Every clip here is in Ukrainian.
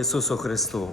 Ісусу Христу.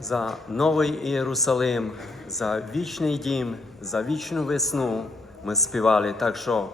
За новий Єрусалим, за вічний дім, за вічну весну ми співали. Так що,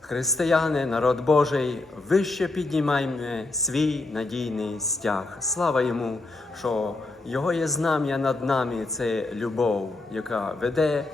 християни, народ Божий, вище піднімаймо свій надійний стяг. Слава йому, що Його є знам'я над нами, це любов, яка веде,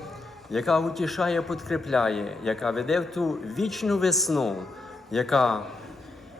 яка утішає, підкріпляє, яка веде в ту вічну весну, яка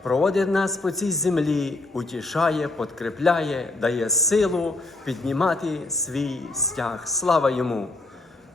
проводить нас по цій землі, утішає, подкріпляє, дає силу піднімати свій стяг. Слава йому!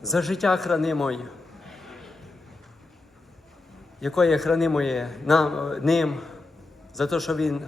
За життя хранимой, якої хранимоє нам, ним, за те, що він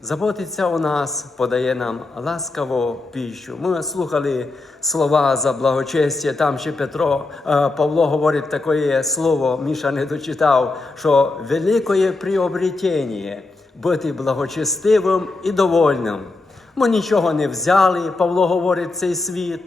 заботиться о нас, подає нам ласкаву піщу. Ми слухали слова за благочестя. Там ще Петро е, Павло говорить таке слово, Міша не дочитав, що великое приобретення бути благочестивим і довольним. Ми нічого не взяли, Павло говорить цей світ.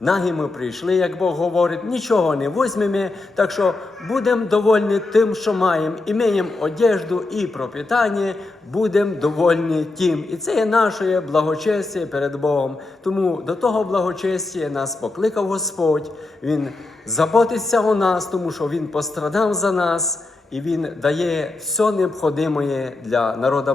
Нагі ми прийшли, як Бог говорить, нічого не візьмемо, так що будемо довольні тим, що маємо. Імеємо одежду і пропитання, будемо довольні тим. І це є наше благочестя перед Богом. Тому до того благочестя нас покликав Господь. Він заботиться о нас, тому що Він пострадав за нас. І він дає все необхідне для народа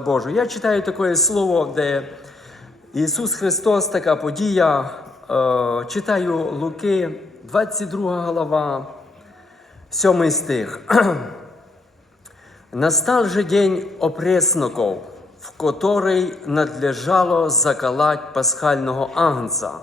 Божого. Я читаю таке слово, де Ісус Христос, така подія. Е, читаю Луки, 22 глава, 7 стих. Настал же день опресноков, в который надлежало заколоть пасхального агнца.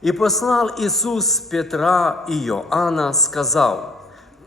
И послал Иисус Петра и Иоанна, сказал,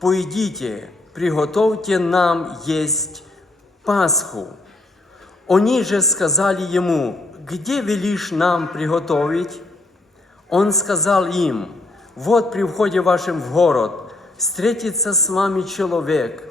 «Пойдите, приготовьте нам есть Пасху». Они же сказали ему, «Где велишь нам приготовить?» Он сказал им, «Вот при входе вашем в город встретится с вами человек,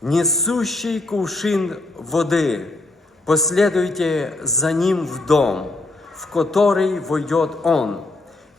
несущий кувшин воды. Последуйте за ним в дом, в который войдет он,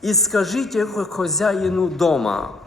и скажите хозяину дома,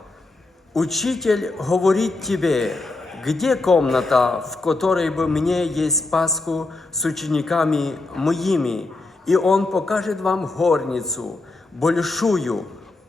Учитель говорит тебе, где комната, в которой бы мне есть Пасху с учениками моими, и он покажет вам горницу, большую,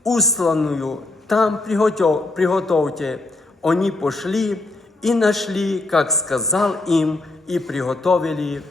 устланную, там приготов- приготовьте. Они пошли и нашли, как сказал им, и приготовили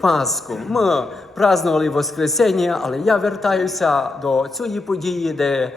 Пасху. Ми празднували Воскресіння, але я вертаюся до цієї події, де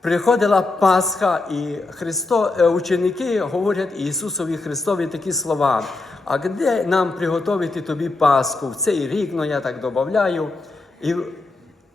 приходила Пасха, і Христо, е, ученики говорять Ісусові Христові такі слова. А де нам приготувати тобі Пасху? В цей рік, ну я так додаю. І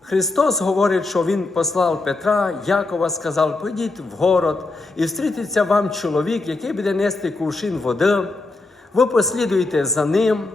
Христос говорить, що Він послав Петра, Якова, сказав, пойдіть в город і встрітиться вам чоловік, який буде нести кувшин води. Ви послідуєте за ним.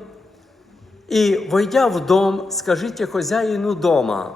І, войдя в дом, скажите хозяину дома,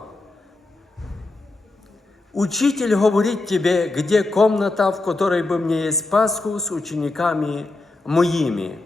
Учитель говорит тебе, где комната, в которой бы мне есть Пасху с учениками моїми.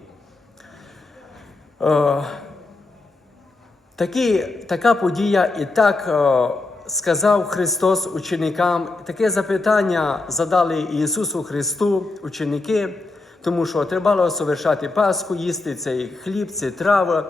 Такі, така подія і так е, сказав Христос ученикам. Таке запитання задали Ісусу Христу ученики, тому що треба совершати Пасху, їсти цей хліб, ці трави.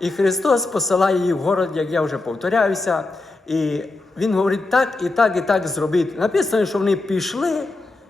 І Христос посилає їх в город, як я вже повторяюся. І Він говорить, так і так, і так зробити. Написано, що вони пішли.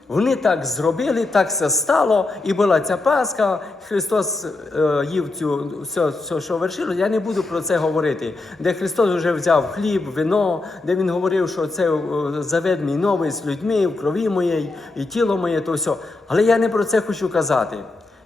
Вони так зробили, так все стало, і була ця Пасха. Христос е, їв цю все, все, що вершило. Я не буду про це говорити. Де Христос вже взяв хліб, вино, де Він говорив, що це е, завет мій новий з людьми, в крові моєї і тіло моє, то все. Але я не про це хочу казати.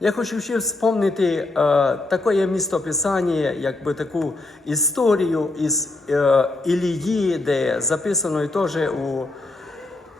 Я хочу ще вспомнити е, таке містописання, якби таку історію із е, Ілії, де записано і теж у.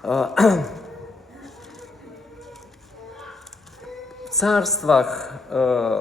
Е, царствах, е,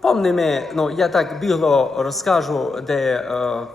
помнимо, ну я так бігло розкажу, де е,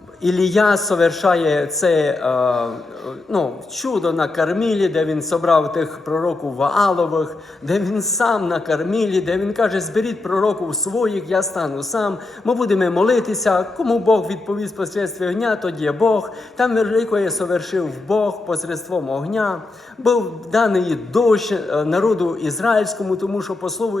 Ілія совершає це е, ну, чудо на Кармілі, де він собрав тих пророків Ваалових, де він сам на Кармілі, де він каже: зберіть пророків своїх, я стану сам. Ми будемо молитися. Кому Бог відповість посредством огня, тоді є Бог. Там великое совершив Бог посредством огня. Був даний дощ е, народу ізраїльському, тому що по слову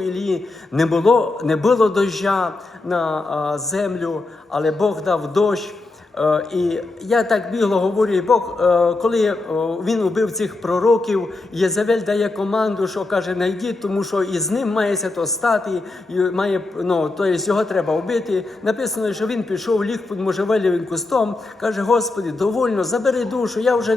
Ілії не було, не було дождя на е, землю, але Бог дав дощ. Е, І я так бігло говорю, і Бог, е, коли е, він убив цих пророків, Єзавель дає команду, що каже, найдіть, тому що із ним мається то стати, і має, ну, тобто його треба вбити. Написано, що він пішов, ліг під можжевелевим кустом, каже, Господи, довольно, забери душу, я вже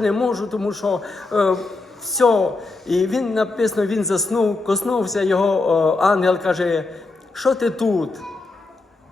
не можу, тому що. е, все. І він написано, він заснув, коснувся його е, ангел, каже, що ти тут?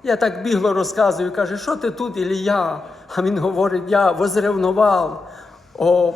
Я так бігло розказую, каже, що ти тут, Ілія? А він говорить, я возревнував о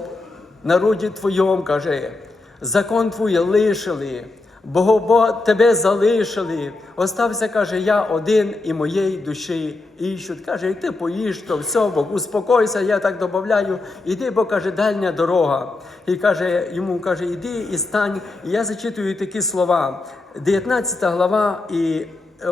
народі твоєму, каже, закон твій лишили, бо, тебе залишили. Остався, каже, я один і моєї душі іщуть. Каже, і ти поїж, то все, Бог, успокойся, я так додаю, іди, бо каже, дальня дорога. І каже, йому каже, іди і стань. І я зачитую такі слова. 19 глава і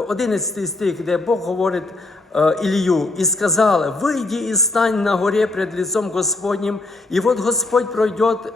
11 стих, де Бог говорить е, Ілію, і сказав, вийди і стань на горе пред лицом Господнім, і вот Господь пройдет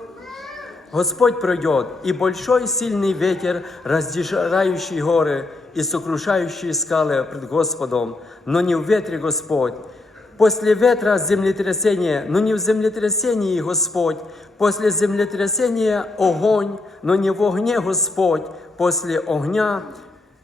Господь пройдет, и большой сильный ветер, раздирающий горы и сокрушающий скалы пред Господом, но не в ветре Господь. После ветра землетрясение, но не в землетрясении Господь. После землетрясения огонь, но не в огне Господь. После огня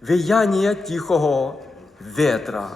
веяние тихого ветра.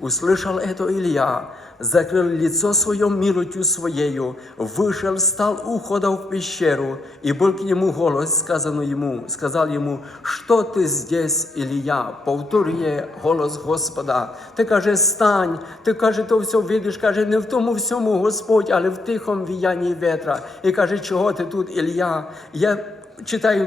Услышал это Илья, закрыл лицо свое милостью своею, вышел, стал у входа в пещеру, и был к нему голос, сказано ему, сказал ему, что ты здесь, Илья? Повторює голос Господа. Ти каже, стань, ти каже, то все видиш, каже, не в тому всьому Господь, але в тихому віянні ветра. І каже, чого ти тут, Илья? Я Читаю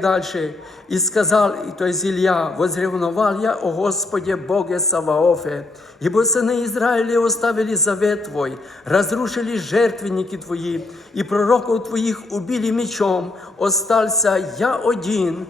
дальше. «И сказал, и то есть Илья, возревновал я о Господе Боге Саваофе, ибо сыны Израиля оставили завет Твой, разрушили жертвенники Твои, и пророков Твоих убили мечом, остался я один,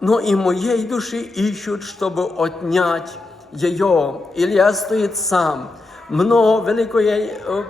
но и моей души ищут, чтобы отнять ее. Илья стоит сам. Много великої, о,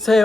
це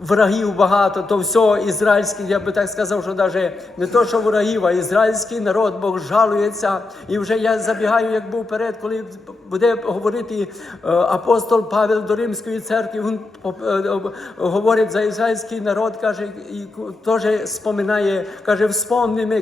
врагів багато, то все ізраїльський, я би так сказав, що навіть не то, що ворогів, а ізраїльський народ Бог жалується. І вже я забігаю, як був вперед, коли буде говорити е, апостол Павел до Римської церкви, він е, говорить за ізраїльський народ, каже, і теж споминає, каже, вспомнимо,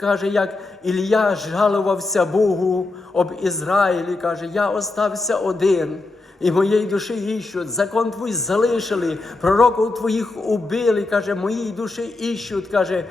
каже, як Ілля жалувався Богу об Ізраїлі, каже, я остався один І моєї душі іщуть, закон твій залишили, пророків твоїх убили, каже, моїй душі іщуть, каже,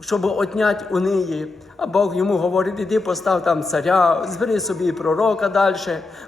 щоб отнять у неї. А Бог йому говорить, іди постав там царя, збери собі пророка далі.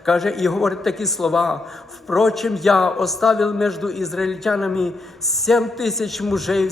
Каже, і говорить такі слова. Впрочем, я оставив між ізраїльтянами сім тисяч мужей,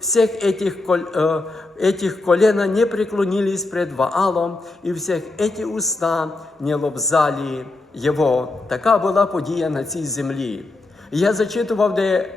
всех этих, э, этих колена не преклонились пред Ваалом, і всех эти уста не лобзали його. Така була подія на цій землі. Я зачитував, де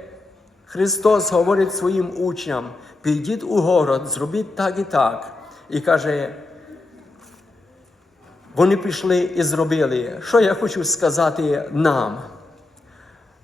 Христос говорить своїм учням: підіть у город, зробіть так і так. І каже, вони пішли і зробили. Що я хочу сказати нам?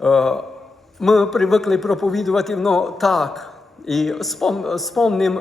Е, Ми привикли проповідувати, ну так. І спом, спомним,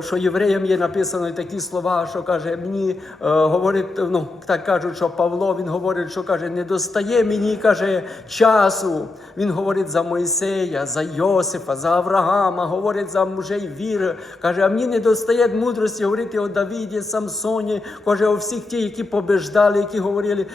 що євреям є написано такі слова, що каже, мені е, говорить, ну так кажуть, що Павло він говорить, що каже, не достає мені каже часу. Він говорить за Мойсея, за Йосифа, за Авраама, говорить за мужей віри. Каже, а мені не достає мудрості говорити о Давіді, Самсоні, каже, о всіх ті, які побеждали, які говорили,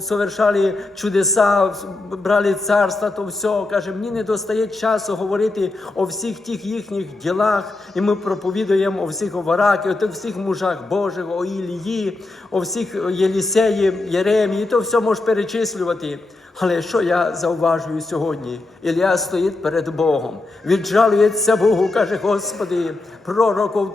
совершали чудеса, брали царства, то все. Каже, мені не достає часу говорити о всіх тих їхніх ділах, і ми проповідуємо о всіх оварах, о тих всіх мужах Божих, о Ілії, о всіх Єлісеї, Єремії, то все можеш перечислювати. Але що я зауважую сьогодні? Ілля стоїть перед Богом, віджалується Богу, каже, Господи, пророків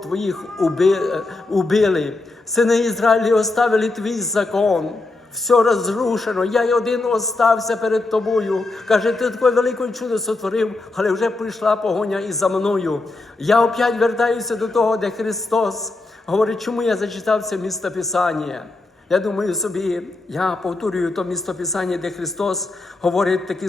твоїх уби- убили, сини Ізраїлі оставили твій закон. Все розрушено, я й один остався перед тобою. Каже, ти таке велике чудо сотворив, але вже прийшла погоня і за мною. Я опять вертаюся до того, де Христос говорить, чому я зачитав це містописання. Я думаю собі, я повторюю то містописання, де Христос говорить такі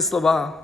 слова.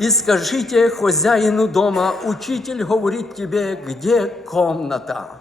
И скажите хозяину дома, учитель говорит тебе, где комната.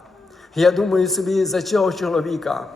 Я думаю собі за цього чоловіка,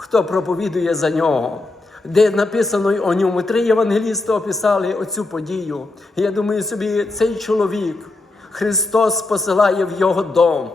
хто проповідує за нього, де написано о ньому. Три євангелісти описали оцю подію. Я думаю собі, цей чоловік Христос посилає в його дом.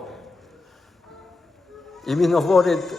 І він говорить,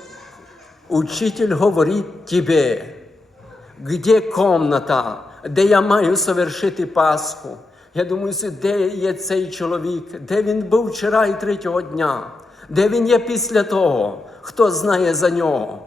учитель говорить тебе, де комната, де я маю совершити Пасху. Я думаю, де є цей чоловік, де він був вчора і третього дня, де він є після того, хто знає за нього.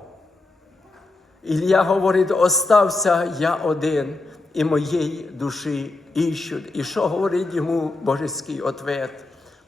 Ілля говорить, остався я один, і моєї душі іщуть. І що говорить йому божеський ответ?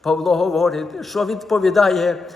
Павло говорить, що відповідає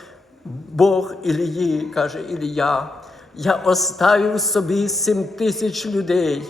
Бог Ілії, каже Ілія, я оставив собі сім тисяч людей,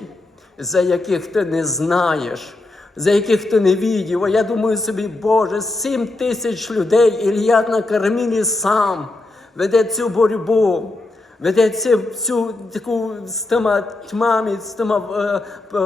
за яких ти не знаєш, за яких ти не відів. А я думаю собі, Боже, сім тисяч людей Ілля на Кармілі сам веде цю боротьбу. Веде цю, таку з тими тьмами, з тими е, е,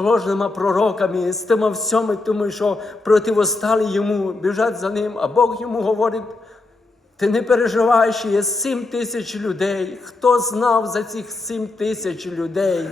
ложними пророками, з тими всіми, тому що противостали йому, біжать за ним, а Бог йому говорить, ти не переживаєш, є сім тисяч людей. Хто знав за цих сім тисяч людей?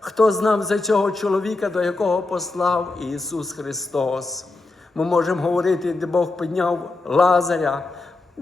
Хто знав за цього чоловіка, до якого послав Ісус Христос? Ми можемо говорити, де Бог підняв Лазаря.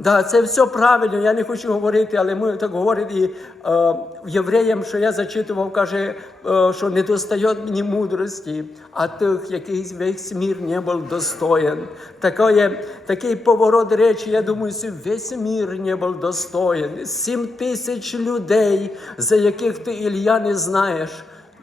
Да, це все правильно, я не хочу говорити, але ми так говоримо і е, євреям, що я зачитував, каже, е, що не достає мені мудрості, а тих, яких весь мір не був достоин. Такое, такий поворот речі, я думаю, що весь мір не був достоин. Сім тисяч людей, за яких ти Ілля не знаєш.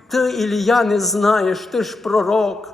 Ти Ілля не знаєш, ти ж пророк.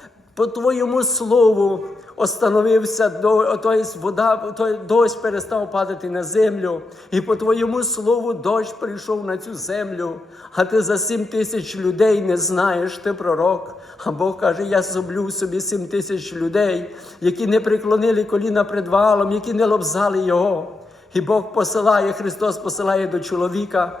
По твоєму слову остановився тобто вода, дощ перестав падати на землю, і по твоєму слову дощ прийшов на цю землю, а ти за сім тисяч людей не знаєш, ти пророк. А Бог каже: Я зроблю собі сім тисяч людей, які не преклонили коліна пред валом, які не лобзали його. І Бог посилає, Христос посилає до чоловіка,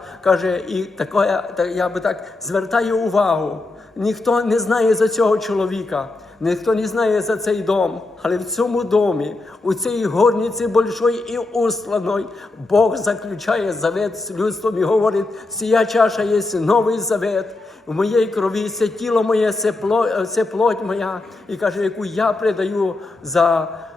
каже, і таке, я би так звертаю увагу. Ніхто не знає за цього чоловіка, ніхто не знає за цей дом, але в цьому домі, у цій горниці большої і усланої, Бог заключає завет з людством і говорить, сія чаша є новий завет. В моїй крові це тіло моє, це плоть, це плоть моя, і каже, яку я предаю за,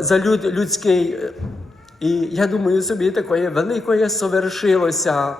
за люд, людський. І я думаю собі, таке велике совершилося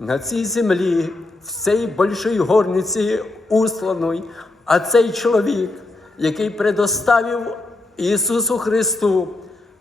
на цій землі, в цій большій горниці усланої, а цей чоловік, який предоставив Ісусу Христу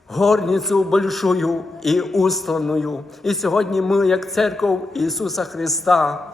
горницю большую і усланою. І сьогодні ми, як церков Ісуса Христа,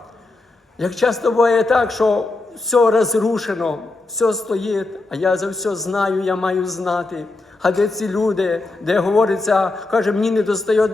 як часто буває так, що все розрушено, все стоїть, а я за все знаю, я маю знати. А де ці люди, де говориться, каже, мені не достає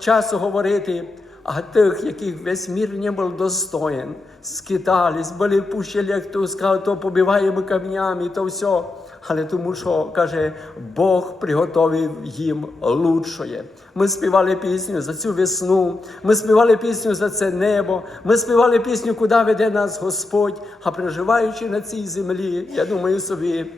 часу говорити, а тих, яких весь мір не був достоин, скитались, були пущені, як то сказав, то побиваємо камнями, то все. Але тому, що каже, Бог приготовив їм лучшее. Ми співали пісню за цю весну, ми співали пісню за це небо, ми співали пісню, куди веде нас Господь, а проживаючи на цій землі, я думаю собі.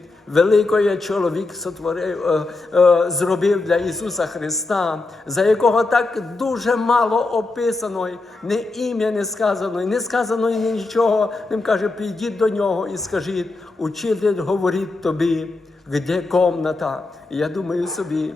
Великої чоловік сотворив, е, е, зробив для Ісуса Христа, за якого так дуже мало описано, не ім'я не сказано, не сказано нічого. Ним каже, підіть до нього і скажіть, учитель говорить тобі, де комната. Я думаю собі,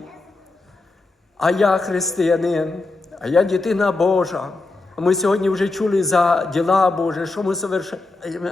а я християнин, а я дитина Божа. Ми сьогодні вже чули за діла Божі, що ми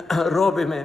робимо.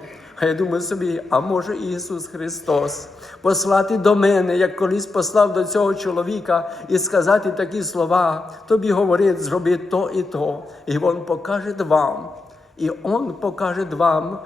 А я думаю собі, а може Ісус Христос? Послати до мене, як колись послав до цього чоловіка, і сказати такі слова, тобі говорить, зроби то і то, і Він покаже вам, і Он покаже вам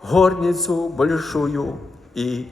горницю большую і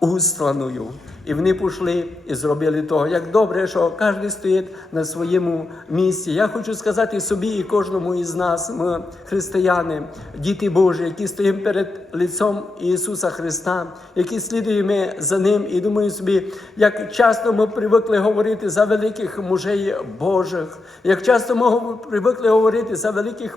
устланую. І вони пішли і зробили того. Як добре, що кожен стоїть на своєму місці. Я хочу сказати собі і кожному із нас, ми християни, діти Божі, які стоїмо перед лицом Ісуса Христа, які слідуємо за Ним. І думаю собі, як часто ми привикли говорити за великих мужей Божих, як часто ми привикли говорити за великих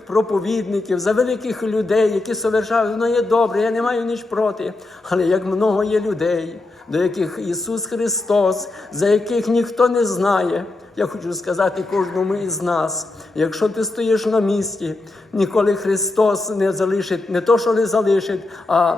проповідників, за великих людей, які совершають, воно є добре, я не маю ніч проти. Але як много є людей, до яких Ісус Христос, за яких ніхто не знає. Я хочу сказати кожному із нас, якщо ти стоїш на місці, ніколи Христос не залишить, не то, що не залишить, а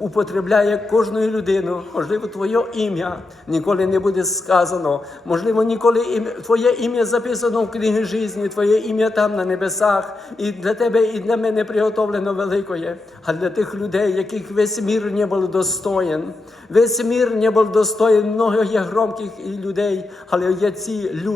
употребляє кожну людину. Можливо, твоє ім'я ніколи не буде сказано. Можливо, ніколи ім'я, твоє ім'я записано в книгі житті, твоє ім'я там на небесах, і для тебе, і для мене приготовлено великое. А для тих людей, яких весь мір не був достоїн, весь мір не був достоїн, много є громких людей, але є ці люди,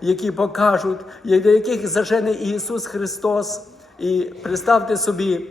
які покажуть, до яких зажене Ісус Христос. І представте собі,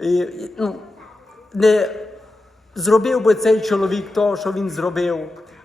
і, ну, не зробив би цей чоловік того, що він зробив,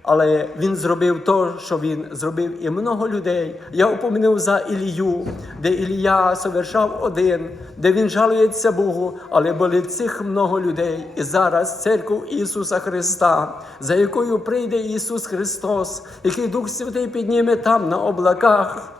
але він зробив то, що він зробив. І много людей. Я упомянув за Ілію, де Ілія совершав один, де він жалується Богу, але були цих много людей. І зараз церкву Ісуса Христа, за якою прийде Ісус Христос, який Дух Святий підніме там на облаках.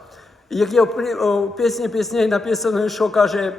Як є в пісні пісней написано, що каже,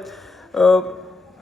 е,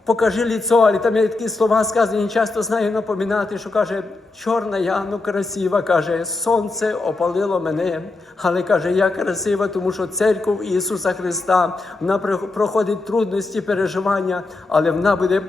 покажи лицо, але там є такі слова сказані, часто знаю напоминати, що каже, чорна я, ну красива, каже, сонце опалило мене, але каже, я красива, тому що церков Ісуса Христа, вона проходить трудності, переживання, але вона буде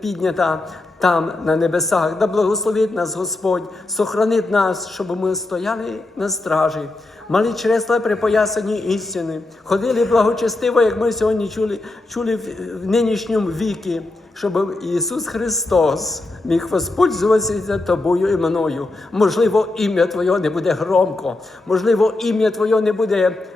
піднята там, на небесах. Да благословить нас Господь, сохранить нас, щоб ми стояли на стражі, мали чресла припоясані істини, ходили благочестиво, як ми сьогодні чули, чули в, нинішньому віки, щоб Ісус Христос міг воспользуватися тобою і мною. Можливо, ім'я Твоє не буде громко, можливо, ім'я Твоє не буде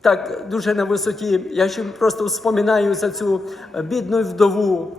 так дуже на висоті. Я ще просто вспоминаю за цю бідну вдову.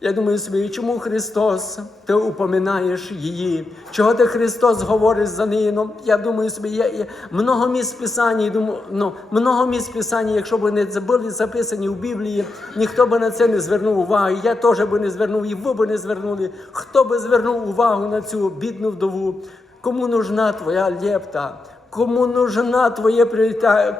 Я думаю собі, чому Христос, ти упоминаєш її? Чого ти Христос говориш за неї? Ну, я думаю собі, я, я, много місць Писання, думаю, ну, много місць Писання, якщо б не були записані в Біблії, ніхто би на це не звернув уваги. Я теж би не звернув, і ви б не звернули. Хто би звернув увагу на цю бідну вдову? Кому нужна твоя лепта? Кому нужна твоє прiorità,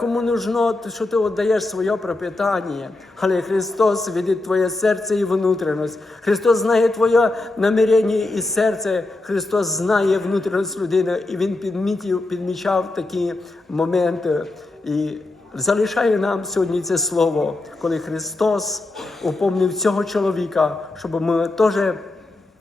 кому нужно, що ти віддаєш своє пропитання. Але Христос видить твоє серце і внутрішність. Христос знає твоє намірення і серце. Христос знає внутрішність людини, і Він підмітив, підмічав такі моменти. І залишає нам сьогодні це слово, коли Христос упомнив цього чоловіка, щоб ми теж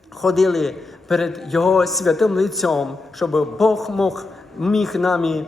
ходили перед Його святим лицем, щоб Бог мог, міг нами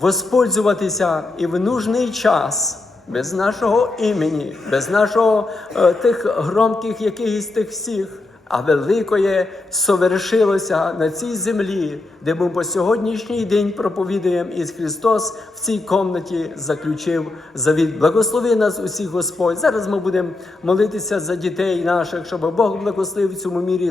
воспользуватися і в нужний час. Без нашого імені, без нашого е, тих громких якихось тих всіх, а великое совершилося на цій землі, де ми по сьогоднішній день проповідуємо, і Христос в цій комнаті заключив завіт. Благослови нас усіх Господь. Зараз ми будемо молитися за дітей наших, щоб Бог благословив в цьому мірі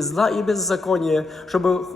зла і беззаконня, щоб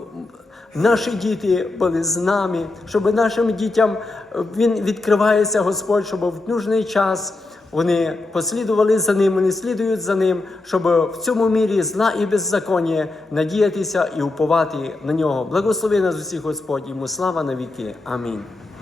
Наші діти були з нами, щоб нашим дітям е, він відкривається Господь, щоб в нужний час вони послідували за ним, вони слідують за ним, щоб в цьому мірі зла і беззаконня надіятися і уповати на нього. Благослови нас усіх Господь, йому слава на віки. Амінь.